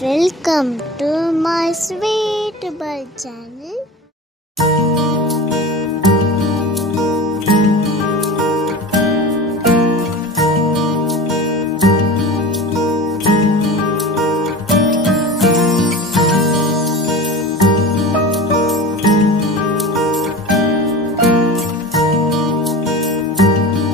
Welcome to my sweet bird channel.